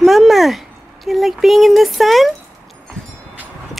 Mama, you like being in the sun?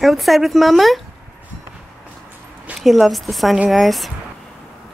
Outside with Mama? He loves the sun, you guys.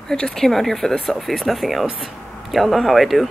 I just came out here for the selfies, nothing else. Y'all know how I do.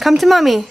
Come to Mommy.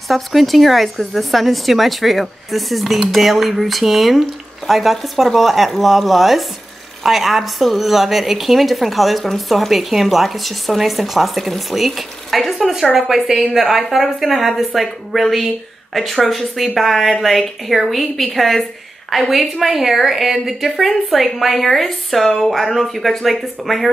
Stop squinting your eyes because the sun is too much for you. This is the daily routine. I got this water bottle at Loblaws. I absolutely love it. It came in different colors, but I'm so happy it came in black. It's just so nice and classic and sleek. I just want to start off by saying that I thought I was going to have this like really atrociously bad like hair week because I waved my hair and the difference like my hair is so I don't know if you guys like this but my hair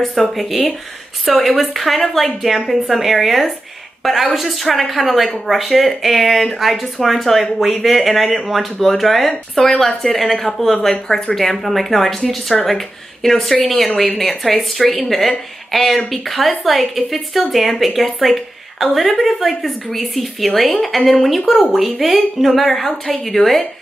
is so picky so it was kind of like damp in some areas but I was just trying to kind of like rush it and I just wanted to like wave it and I didn't want to blow dry it. So I left it and a couple of like parts were damp and I'm like, no, I just need to start like, you know, straightening and waving it. So I straightened it and because like if it's still damp, it gets like a little bit of like this greasy feeling and then when you go to wave it, no matter how tight you do it,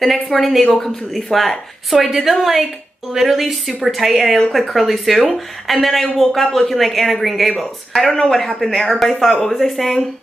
the next morning they go completely flat. So I did them like literally super tight and I look like Curly Sue and then I woke up looking like Anna Green Gables. I don't know what happened there but I thought, what was I saying?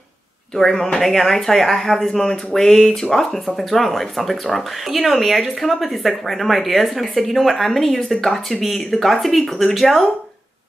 Dory moment again. I tell you, I have these moments way too often. Something's wrong, like something's wrong. You know me, I just come up with these like random ideas and I said, you know what, I'm gonna use the Got To Be, the Got To Be glue gel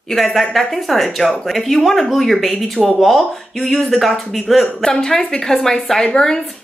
you guys, that, that thing's not a joke. Like, if you want to glue your baby to a wall, you use the got to be glue. Sometimes because my sideburns,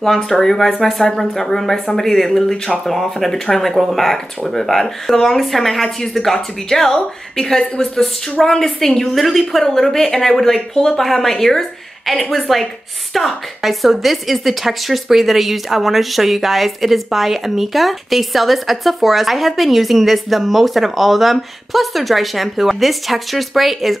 long story, you guys, my sideburns got ruined by somebody. They literally chopped them off and I've been trying to like roll them back. It's really, really bad. For the longest time, I had to use the got to be gel because it was the strongest thing. You literally put a little bit and I would like pull it behind my ears and it was like stuck. So this is the texture spray that I used. I wanted to show you guys. It is by Amika. They sell this at Sephora. I have been using this the most out of all of them, plus their dry shampoo. This texture spray is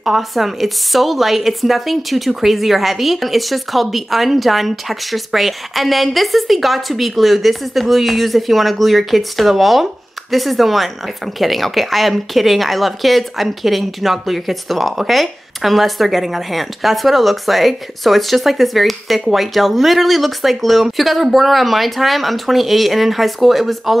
awesome. It's so light. It's nothing too, too crazy or heavy. And it's just called the Undone Texture Spray. And then this is the Got To Be glue. This is the glue you use if you want to glue your kids to the wall. This is the one. I'm kidding, okay? I am kidding. I love kids. I'm kidding. Do not glue your kids to the wall, okay? unless they're getting out of hand. That's what it looks like. So it's just like this very thick white gel. Literally looks like glue. If you guys were born around my time, I'm 28 and in high school it was all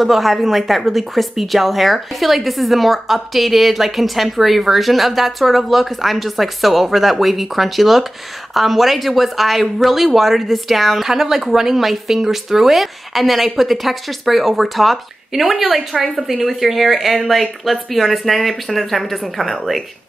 about having like that really crispy gel hair. I feel like this is the more updated like contemporary version of that sort of look because I'm just like so over that wavy crunchy look. Um, what I did was I really watered this down kind of like running my fingers through it and then I put the texture spray over top. You know when you're like trying something new with your hair and like let's be honest 99% of the time it doesn't come out like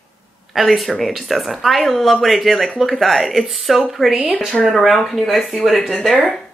at least for me, it just doesn't. I love what it did. Like, look at that. It's so pretty. Turn it around. Can you guys see what it did there?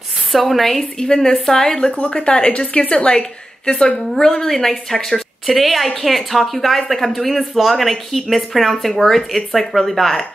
So nice. Even this side, look, look at that. It just gives it like this like really, really nice texture. Today, I can't talk, you guys. Like, I'm doing this vlog and I keep mispronouncing words. It's like really bad.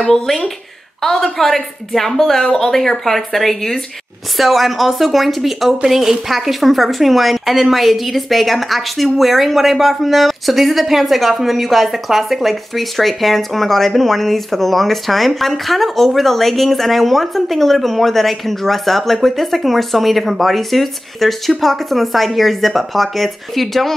I will link all the products down below, all the hair products that I used. So I'm also going to be opening a package from Forever 21 and then my Adidas bag. I'm actually wearing what I bought from them. So these are the pants I got from them, you guys, the classic like three stripe pants. Oh my god, I've been wanting these for the longest time. I'm kind of over the leggings and I want something a little bit more that I can dress up. Like with this, I can wear so many different bodysuits. There's two pockets on the side here, zip up pockets. If you don't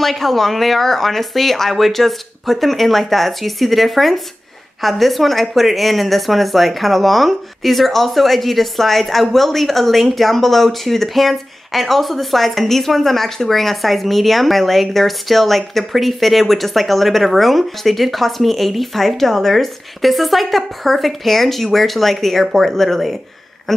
like how long they are, honestly, I would just put them in like that. So you see the difference? Have this one, I put it in and this one is like kind of long. These are also Adidas slides. I will leave a link down below to the pants and also the slides. And these ones I'm actually wearing a size medium. My leg, they're still like, they're pretty fitted with just like a little bit of room. They did cost me $85. This is like the perfect pants you wear to like the airport, literally. I'm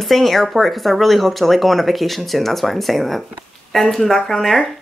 saying airport because I really hope to like go on a vacation soon. That's why I'm saying that. Ben in the background there.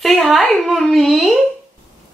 Say hi, mommy.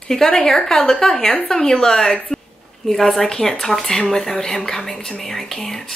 He got a haircut. Look how handsome he looks. You guys, I can't talk to him without him coming to me. I can't.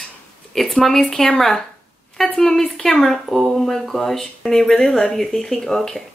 It's mommy's camera. That's mommy's camera. Oh my gosh. And they really love you. They think, okay.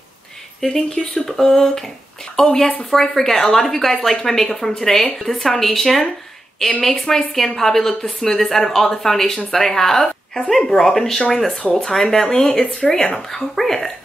They think you're super okay. Oh yes, before I forget, a lot of you guys liked my makeup from today. This foundation, it makes my skin probably look the smoothest out of all the foundations that I have. Has my bra been showing this whole time, Bentley? It's very inappropriate.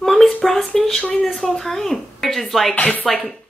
Mommy's bra's been showing this whole time. Which is like, it's like,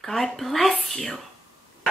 God bless you.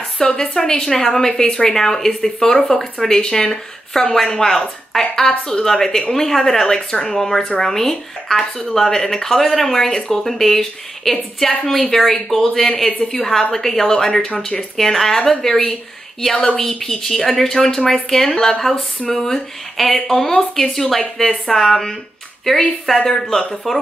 So this foundation I have on my face right now is the Photo Focus foundation from Wet n Wild. I absolutely love it. They only have it at like certain Walmarts around me. I absolutely love it. And the color that I'm wearing is golden beige. It's definitely very golden. It's if you have like a yellow undertone to your skin. I have a very yellowy peachy undertone to my skin. I love how smooth and it almost gives you like this um very feathered look. The Photo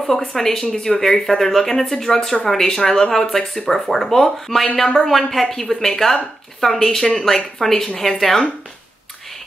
Focus foundation gives you a very feathered look and it's a drugstore foundation. I love how it's like super affordable. My number one pet peeve with makeup, foundation, like foundation hands down,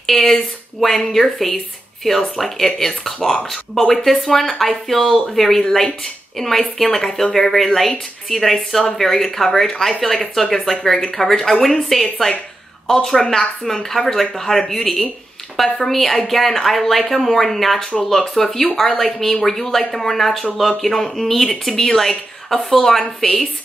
is when your face feels like it is clogged. But with this one, I feel very light in my skin. Like I feel very, very light. See that I still have very good coverage. I feel like it still gives like very good coverage. I wouldn't say it's like ultra maximum coverage like the Huda Beauty. But for me, again, I like a more natural look. So if you are like me, where you like the more natural look, you don't need it to be like a full-on face,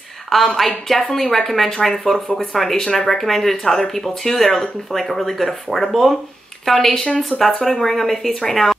um, I definitely recommend trying the Photo Focus foundation. I've recommended it to other people too that are looking for like a really good affordable foundation. So that's what I'm wearing on my face right now.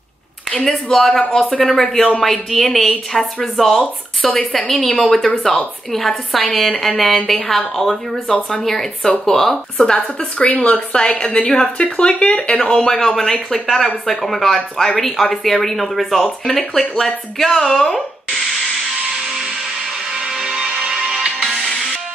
In this vlog, I'm also gonna reveal my DNA test results. So they sent me an email with the results and you have to sign in and then they have all of your results on here. It's so cool. So that's what the screen looks like and then you have to click it and oh my god, when I clicked that, I was like, oh my god. So I already, obviously I already know the results. I'm gonna click let's go.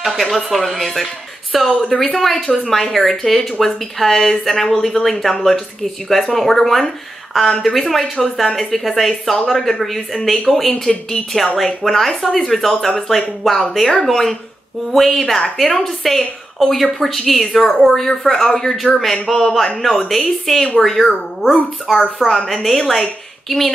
Okay, let's lower the music. So the reason why I chose My Heritage was because, and I will leave a link down below just in case you guys want to order one. Um, the reason why I chose them is because I saw a lot of good reviews and they go into detail. Like when I saw these results, I was like, wow, they are going way back. They don't just say, oh, you're Portuguese or, or you're from, oh, you're German, blah, blah, blah. No, they say where your roots are from and they like give me an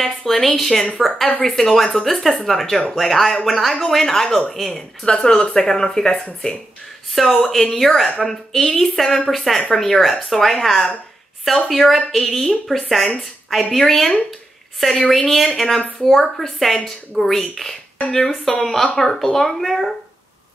explanation for every single one. So this test is not a joke. Like I, when I go in, I go in. So that's what it looks like. I don't know if you guys can see. So in Europe, I'm 87% from Europe. So I have South Europe 80%, Iberian, Saudi Iranian, and I'm 4% Greek. I knew some of my heart belonged there.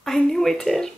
I knew it did.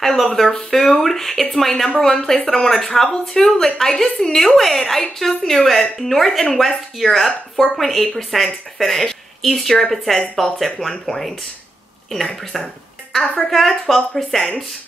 I love their food. It's my number one place that I want to travel to. Like, I just knew it. I just knew it. North and West Europe, 4.8% Finnish. East Europe, it says Baltic, 1.9%. Africa, 12%.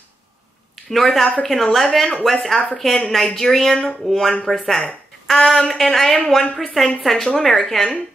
North African 11, West African, Nigerian 1%. Um, and I am 1% Central American.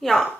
Yeah,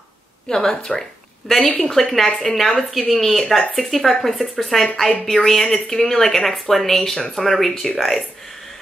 yeah, that's right. Then you can click next and now it's giving me that 65.6% Iberian. It's giving me like an explanation. So I'm gonna read it to you guys.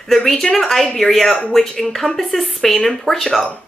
The region of Iberia, which encompasses Spain and Portugal,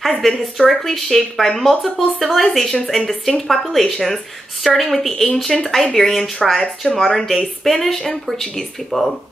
has been historically shaped by multiple civilizations and distinct populations, starting with the ancient Iberian tribes to modern day Spanish and Portuguese people.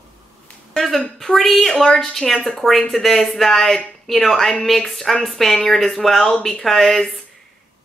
There's a pretty large chance, according to this, that, you know, I'm mixed, I'm Spaniard as well, because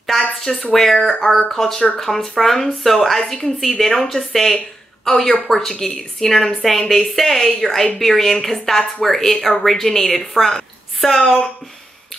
that's just where our culture comes from. So as you can see, they don't just say, oh, you're Portuguese. You know what I'm saying? They say you're Iberian because that's where it originated from. So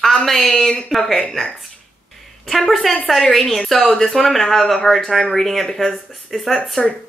I mean, okay, next. 10% Saudi Iranian. So this one I'm gonna have a hard time reading it because, is that Sard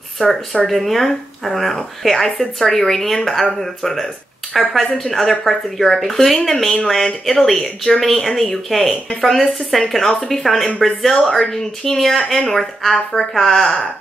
Sard Sardinia? I don't know. Okay, I said Saudi Iranian, but I don't think that's what it is are present in other parts of Europe, including the mainland, Italy, Germany, and the UK. And from this descent can also be found in Brazil, Argentina, and North Africa.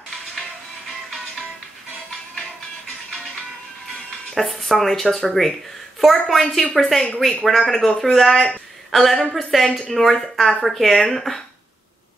That's the song they chose for Greek. 4.2% Greek. We're not going to go through that. 11% North African.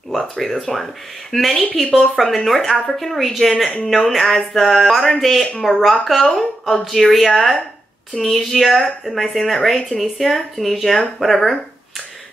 Let's read this one. Many people from the North African region known as the modern day Morocco, Algeria, Tunisia, am I saying that right? Tunisia? Tunisia, whatever.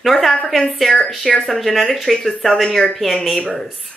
North Africans share, some genetic traits with Southern European neighbors.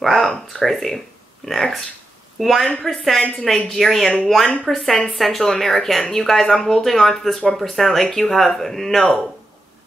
Wow, it's crazy. Next. 1% Nigerian, 1% Central American. You guys, I'm holding on to this 1% like you have no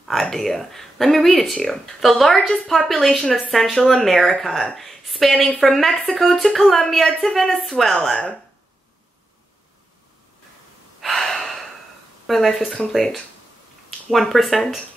idea. Let me read it to you. The largest population of Central America, spanning from Mexico to Colombia to Venezuela. My life is complete. 1%.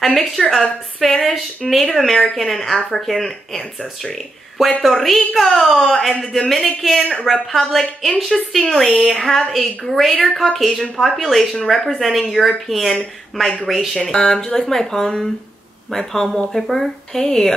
A mixture of Spanish, Native American, and African ancestry. Puerto Rico and the Dominican Republic, interestingly, have a greater Caucasian population representing European migration. Um, do you like my palm, my palm wallpaper? Hey,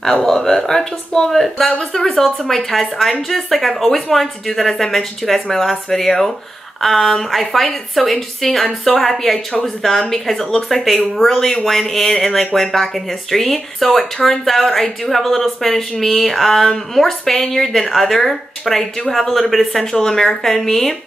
I love it. I just love it. That was the results of my test. I'm just like, I've always wanted to do that as I mentioned to you guys in my last video. Um, I find it so interesting. I'm so happy I chose them because it looks like they really went in and like went back in history. So it turns out I do have a little Spanish in me. Um, more Spaniard than other, but I do have a little bit of Central America in me.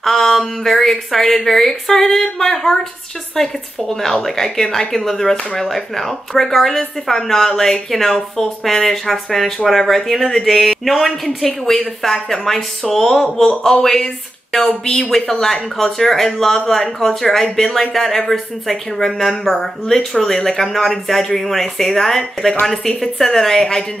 Um, very excited, very excited. My heart is just like, it's full now. Like I can, I can live the rest of my life now. Regardless if I'm not like, you know, full Spanish, half Spanish, whatever. At the end of the day, no one can take away the fact that my soul will always you know, be with the Latin culture. I love Latin culture. I've been like that ever since I can remember. Literally, like I'm not exaggerating when I say that. Like honestly, if it said that I, I didn't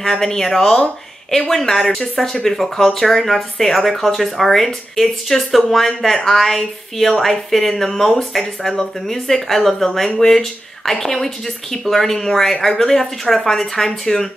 have any at all, it wouldn't matter. It's just such a beautiful culture. Not to say other cultures aren't. It's just the one that I feel I fit in the most. I just, I love the music. I love the language. I can't wait to just keep learning more. I, I really have to try to find the time to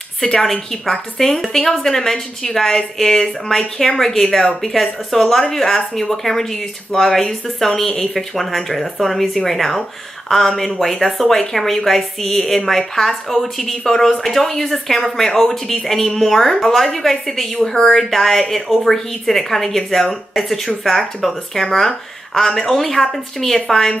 sit down and keep practicing. The thing I was gonna mention to you guys is my camera gave out because, so a lot of you asked me, what camera do you use to vlog? I use the Sony a5100. That's the one I'm using right now um, in white. That's the white camera you guys see in my past OOTD photos. I don't use this camera for my OOTDs anymore. A lot of you guys say that you heard that it overheats and it kind of gives out. It's a true fact about this camera. Um, it only happens to me if I'm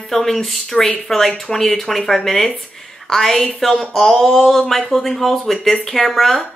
filming straight for like 20 to 25 minutes. I film all of my clothing hauls with this camera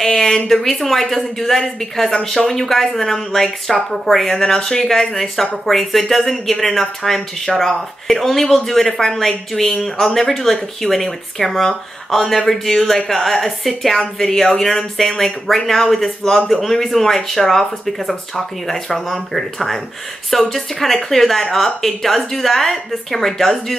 and the reason why it doesn't do that is because I'm showing you guys and then I'm like stop recording and then I'll show you guys and I stop recording so it doesn't give it enough time to shut off. It only will do it if I'm like doing, I'll never do like a Q&A with this camera. I'll never do like a, a sit down video, you know what I'm saying? Like right now with this vlog, the only reason why it shut off was because I was talking to you guys for a long period of time. So just to kind of clear that up, it does do that. This camera does do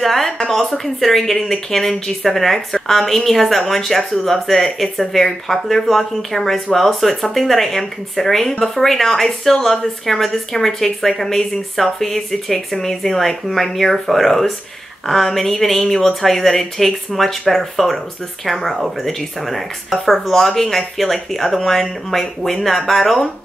that. I'm also considering getting the Canon G7X. Um, Amy has that one, she absolutely loves it. It's a very popular camera as well, so it's something that I am considering. But for right now, I still love this camera. This camera takes like amazing selfies. It takes amazing like my mirror photos. Um, and even Amy will tell you that it takes much better photos, this camera, over the G7X. But for vlogging, I feel like the other one might win that battle.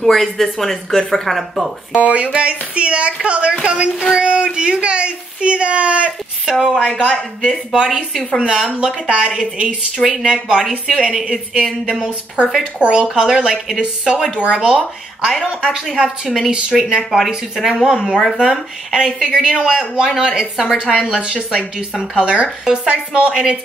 Whereas this one is good for kind of both. Oh, you guys see that color coming through? Do you guys see that? So I got this bodysuit from them. Look at that. It's a straight neck bodysuit and it's in the most perfect coral color. Like it is so adorable. I don't actually have too many straight neck bodysuits and I want more of them. And I figured, you know what, why not? It's summertime, let's just like do some color. So size small and it's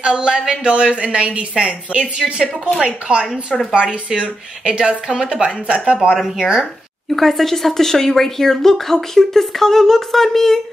$11.90. It's your typical like cotton sort of bodysuit. It does come with the buttons at the bottom here. You guys, I just have to show you right here. Look how cute this color looks on me.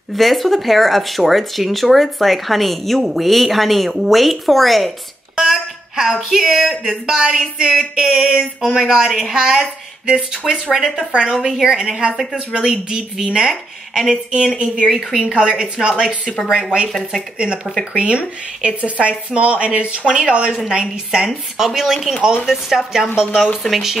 This with a pair of shorts, jean shorts, like honey, you wait, honey, wait for it. Look how cute this bodysuit is. Oh my God, it has this twist right at the front over here and it has like this really deep v-neck and it's in a very cream color. It's not like super bright white, but it's like in the perfect cream. It's a size small and it is $20.90. I'll be linking all of this stuff down below, so make sure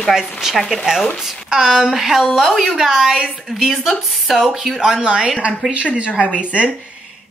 you guys check it out. Um, hello you guys. These looked so cute online. I'm pretty sure these are high-waisted.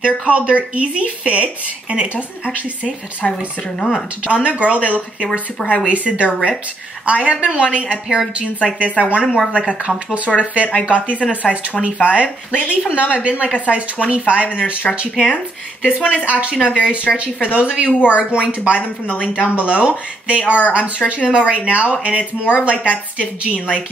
They're called their Easy Fit, and it doesn't actually say if it's high-waisted or not. On the girl, they look like they were super high-waisted. They're ripped. I have been wanting a pair of jeans like this. I wanted more of like a comfortable sort of fit. I got these in a size 25. Lately from them, I've been like a size 25 in their stretchy pants. This one is actually not very stretchy. For those of you who are going to buy them from the link down below, they are, I'm stretching them out right now, and it's more of like that stiff jean, like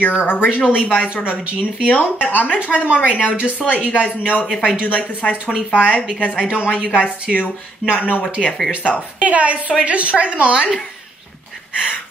your original Levi's sort of jean feel. But I'm gonna try them on right now just to let you guys know if I do like the size 25 because I don't want you guys to not know what to get for yourself. Hey guys, so I just tried them on.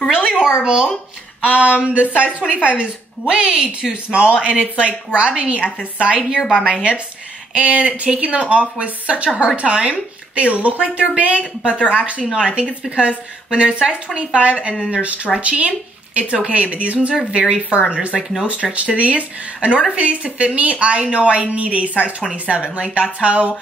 really horrible. Um, the size 25 is way too small and it's like grabbing me at the side here by my hips and taking them off was such a hard time. They look like they're big, but they're actually not. I think it's because when they're size 25 and then they're stretchy, it's okay, but these ones are very firm. There's like no stretch to these. In order for these to fit me, I know I need a size 27. Like that's how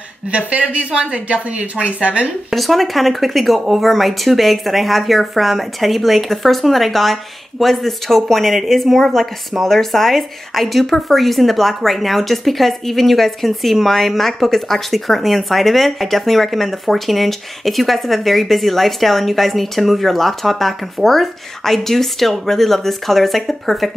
the fit of these ones, I definitely need a 27. I just want to kind of quickly go over my two bags that I have here from Teddy Blake. The first one that I got was this taupe one and it is more of like a smaller size. I do prefer using the black right now just because even you guys can see my MacBook is actually currently inside of it. I definitely recommend the 14 inch. If you guys have a very busy lifestyle and you guys need to move your laptop back and forth, I do still really love this color. It's like the perfect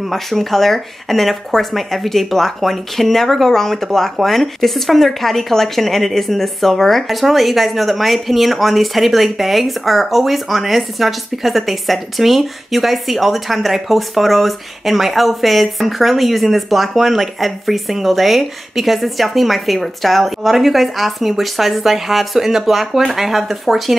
mushroom color. And then of course my everyday black one. You can never go wrong with the black one. This is from their Caty collection and it is in this silver. I just want to let you guys know that my opinion on these Teddy Blake bags are always honest. It's not just because that they said it to me. You guys see all the time that I post photos in my outfits. I'm currently using this black one like every single day because it's definitely my favorite style. A lot of you guys ask me which sizes I have. So in the black one, I have the 14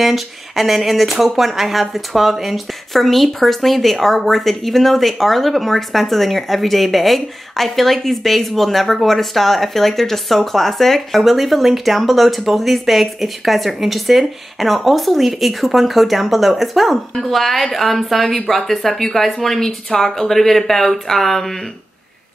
inch and then in the taupe one, I have the 12 inch. For me personally, they are worth it even though they are a little bit more expensive than your everyday bag. I feel like these bags will never go out of style. I feel like they're just so classic. I will leave a link down below to both of these bags if you guys are interested. And I'll also leave a coupon code down below as well. I'm glad um, some of you brought this up. You guys wanted me to talk a little bit about um,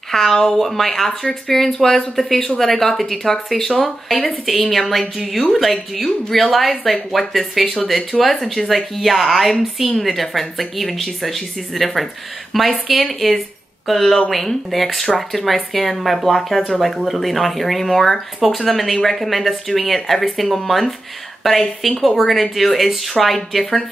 how my after experience was with the facial that I got, the detox facial. I even said to Amy, I'm like, do you like, do you realize like what this facial did to us? And she's like, yeah, I'm seeing the difference. Like even she said she sees the difference. My skin is glowing. They extracted my skin. My blackheads are like literally not here anymore. Spoke to them and they recommend us doing it every single month but I think what we're gonna do is try different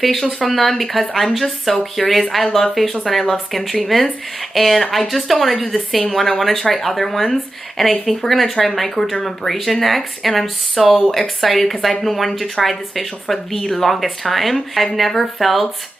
facials from them because I'm just so curious. I love facials and I love skin treatments and I just don't wanna do the same one. I wanna try other ones and I think we're gonna try microdermabrasion next and I'm so excited because I've been wanting to try this facial for the longest time. I've never felt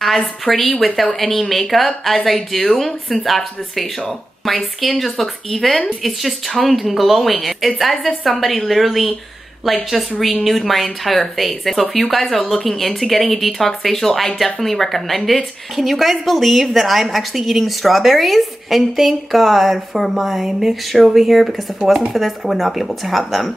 as pretty without any makeup as I do since after this facial. My skin just looks even. It's just toned and glowing. It's as if somebody literally like just renewed my entire face. And so if you guys are looking into getting a detox facial, I definitely recommend it. Can you guys believe that I'm actually eating strawberries? And thank God for my mixture over here because if it wasn't for this, I would not be able to have them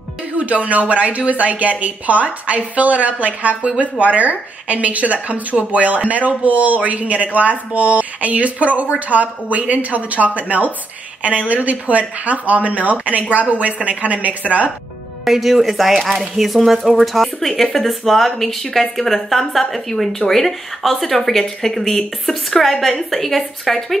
who don't know, what I do is I get a pot, I fill it up like halfway with water and make sure that comes to a boil. A metal bowl or you can get a glass bowl and you just put it over top, wait until the chocolate melts and I literally put half almond milk and I grab a whisk and I kind of mix it up. I do is I add hazelnuts over top. Basically it for this vlog. Make sure you guys give it a thumbs up if you enjoyed. Also don't forget to click the subscribe button so that you guys subscribe to my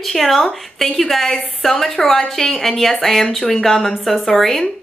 channel. Thank you guys so much for watching and yes I am chewing gum. I'm so sorry.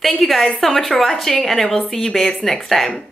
Thank you guys so much for watching and I will see you babes next time.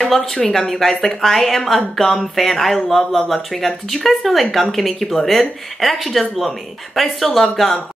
I love chewing gum, you guys. Like, I am a gum fan. I love, love, love chewing gum. Did you guys know that gum can make you bloated? It actually does blow me, but I still love gum.